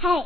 Hey.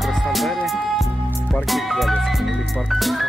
Краснодаре в парке Галицком или парк Краснодар.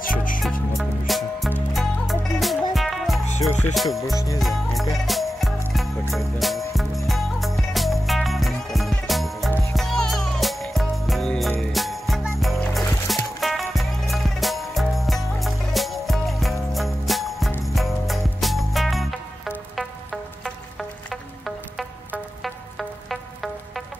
Стать еще чуть-чуть. Все, все, все, больше нельзя.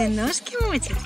Ты ножки мочишь?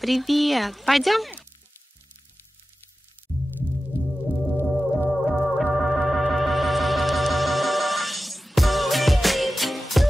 Привет! Пойдем?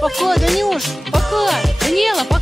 Пока, Данюш, пока! Даниэла, пока!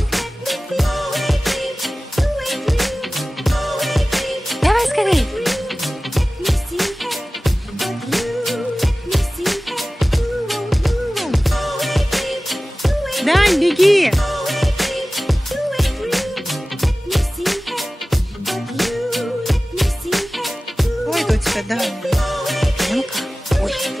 Пенка. Ой,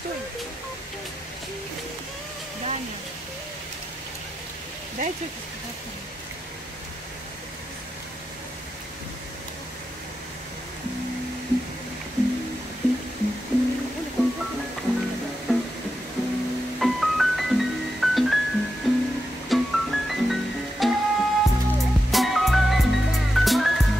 Стой. Даня. Дай тетя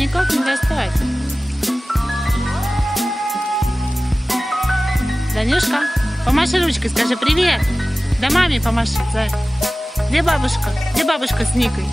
никак не достать. Данюшка, помаши ручкой, скажи привет. Да маме помаши, зай. Где бабушка? Где бабушка с Никой?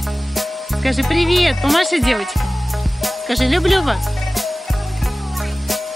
Скажи привет, помаши девочкам. Скажи, люблю вас.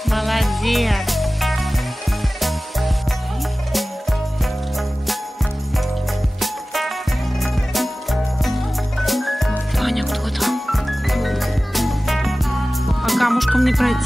Молодец.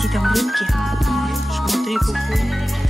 Ножкам не пройти, там рыбки. Смотри, какой.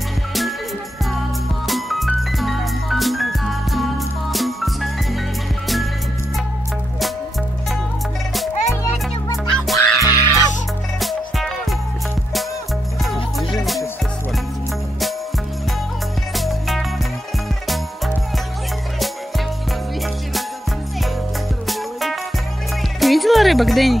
Видела рыбок, Дэнни?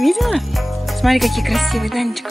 Видела? Смотри, какие красивые, Данечка.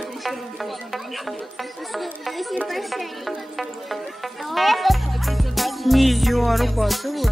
Нельзя рубаться буду.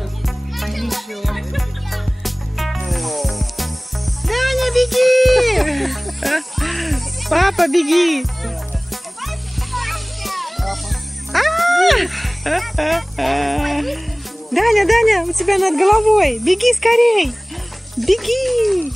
Нельзя. Даня, беги! Папа, беги! А! Даня, Даня, у тебя над головой. Беги скорей. Беги.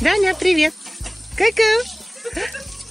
Даня, привет. Ку-ку.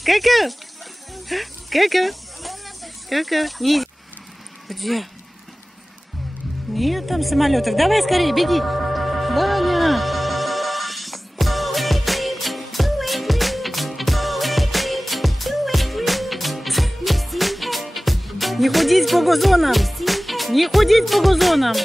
Ку-ку. Ку-ку. Ку-ку. Где? Нет там самолетов. Давай скорее, беги. Даня. Не худеть по газонам. Не худеть по газонам.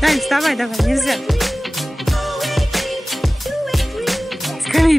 Дань, вставай, давай, нельзя. Скорее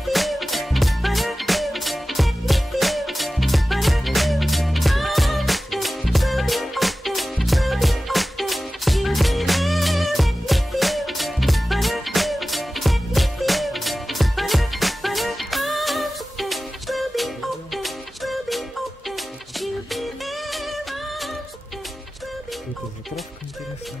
бези. Какая-то затравка интересная.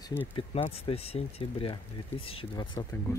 Сегодня 15 сентября 2020 год.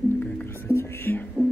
Такая красотища.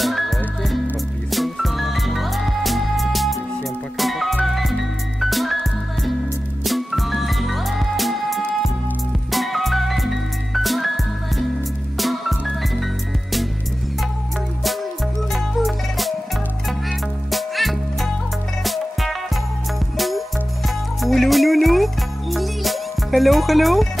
Hello, hello.